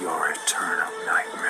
your eternal nightmare.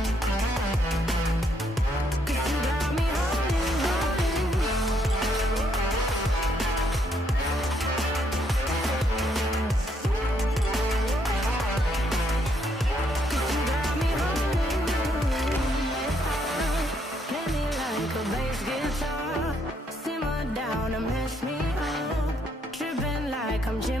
Tripping like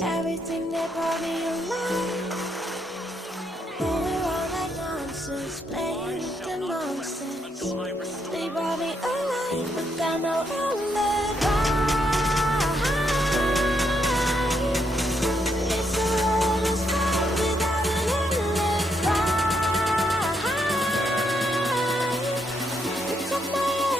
Everything they brought me alive. Going on like nonsense, playing with the nonsense. They brought me alive, but got no outlet.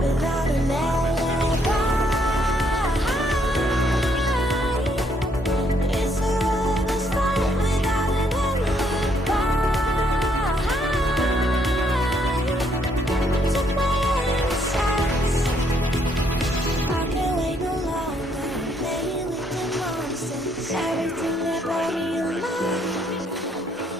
without a name.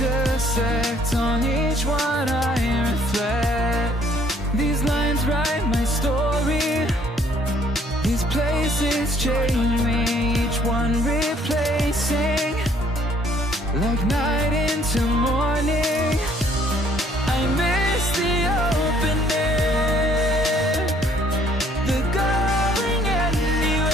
intersect on each one I reflect. These lines write my story. These places change. me